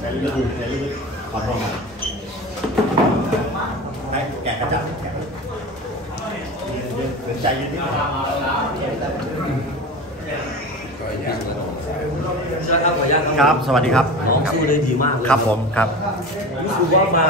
ใจลึกๆใจลึกๆขอโทษครับให้แกะกระจับแกะยืนๆใจเย็นนิดหนึงใช่ครับขออนุญาตครับ สวัสดีครับน้องสู้ได้ดีมากเลยครับผมครับรู้สึกว่ามา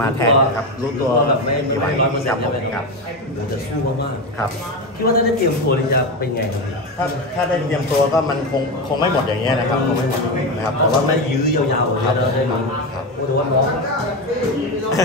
มาแทนครับรู้ตัวแบบไม่ไม่ไม่ร้อยเปอร์เซ็นต์ครับใช่ไหมครับแต่สู้มากครับๆคิดว่าถ้าได้เตรียมตัวนี่จะเป็นไงครับถ้าถ้าได้เตรียมตัวก็มันคงคงไม่หมดอย่างเงี้ยนะครับคงไม่หมดนะครับแต่ว่าไม่ไม่ยื้อยาวๆเลยนะได้มั้งครับโอ้แต่ว่าน้อง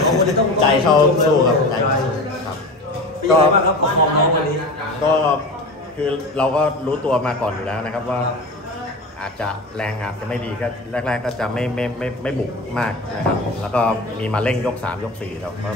น้องคนนี้ต้องใจเขาสู้ครับใจเขาสู้ครับเป็นยังไงบ้างครับประคองน้องวันนี้ก็คือเราก็รู้ตัวมาก่อนอยู่แล้วนะครับว่า อาจจะแรงอาจจะไม่ดีก็แรก ๆ ก็จะไม่ไม่ไม่ไม่บุกมากนะครับผมแล้วก็มีมาเร่งยก 3 ยก4แล้วก็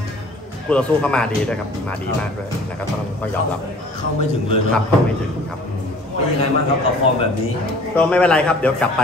คู่ต่อสู้เข้ามาดีด้วยครับมาดีมากด้วยนะครับต้องต้องยอมรับเข้าไม่ถึงเลยครับเข้าไม่ถึงครับเป็นยังไงบ้างครับประคองแบบนี้ ก็ไม่เป็นไรครับเดี๋ยวกลับไป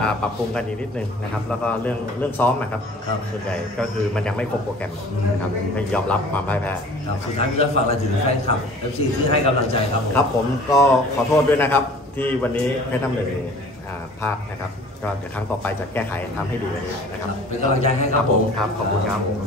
อ่าปรับปรุงกันอีกนิดนึงนะครับ แล้วก็เรื่องเรื่องซ้อมนะครับครับส่วนใหญ่ก็คือมันยังไม่ครบโปรแกรมนะครับไม่ยอมรับความพ่ายแพ้ครับสุดท้ายพี่จะฝากอะไรถึงแฟนคลับ FC ที่ให้กำลังใจครับผมครับผมก็ขอโทษด้วยนะครับ ที่วันนี้เพชรน้ำหนึ่งอ่าพลาดนะครับ ก็เดี๋ยวครั้งต่อไปจะแก้ไขทำให้ดีกว่านี้นะครับเป็นกำลังใจให้คครัรับบผผมมครับขอบคุณครับผม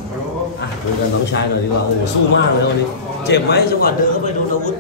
อะดูกันน้องชายหน่อยดีกว่าโอ้โหสู้มากเลยวันนี้เจ็บไหมจังหวะเดินเข้าไปโดนอาวุธ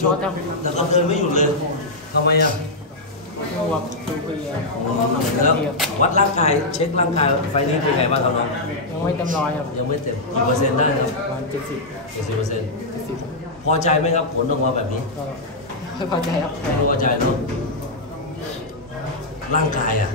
ช็อตครับแต่เขาเดินไม่หยุดเลยทำไมอะดูแบบดูไปเลยอืมแล้ววัดร่างกายเช็คร่างกายไฟล์นี้เป็นไงบ้างครับน้องยังไม่เต็มร้อยครับยังไม่เต็มกี่เปอร์เซ็นต์ได้ครับประมาณเจ็ดสิบเจ็ดสิบเปอร์เซ็นต์เจ็ดสิบพอใจไหมครับผลออกมาแบบนี้ก็ ไม่พอใจครับไม่พอใจเนาะร่างกายอะ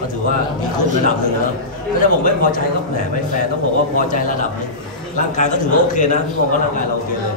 ก็ถือว่าดีขึ้นระดับหนึ่งแล้วถ้าจะบอกไม่พอใจก็แหมไม่แฟร์ต้องบอกว่าพอใจระดับหนึงร่างกายก็ถือว่าโอเคนะพี่มองว่าร่างกายเราโอเคเลย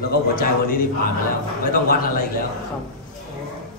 แล้วก็หัวใจวันนี้ที่ผ่านไปแล้วไม่ต้องวัดอะไรอีกแล้วครับ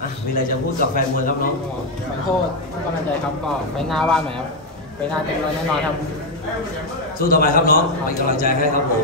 อะมีอะไรจะพูดกับแฟนมวยครับน้องก็ขอโทษทุกกำลังใจครับก็ไปหน้าบ้านใหม่ครับไปหน้าเต็มร้อยแน่นอนครับสู้ต่อไปครับน้องเป็นกำลังใจให้ครับผม